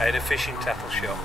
had a fishing tackle shop.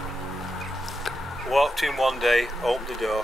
Walked in one day, opened the door,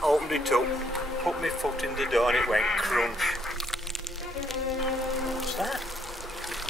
opened it up, put my foot in the door and it went crunch. What's that?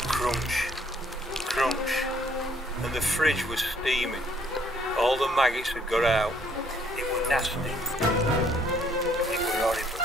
Crunch, crunch. And the fridge was steaming. All the maggots had got out. It was nasty. It was horrible.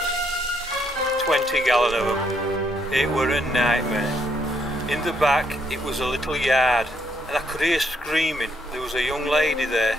20 gallon of them. It were a nightmare. In the back, it was a little yard, and I could hear screaming. There was a young lady there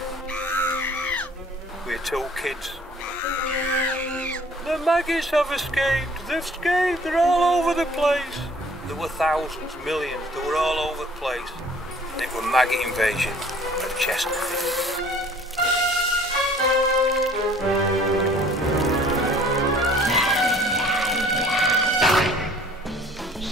with two kids. The maggots have escaped. They've escaped. They're all over the place. There were thousands, millions. They were all over the place. And it was maggot invasion of Chesterfield.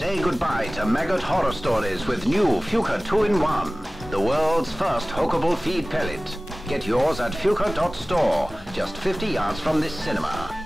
Say goodbye to maggot horror stories with new Fjuka 2-in-1, the world's first hookable feed pellet. Get yours at fjuka.store, just 50 yards from this cinema.